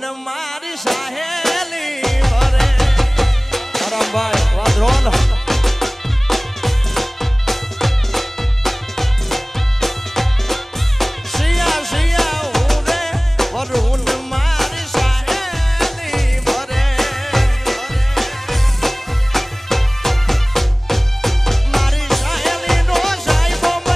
તું મારી સાહેલી.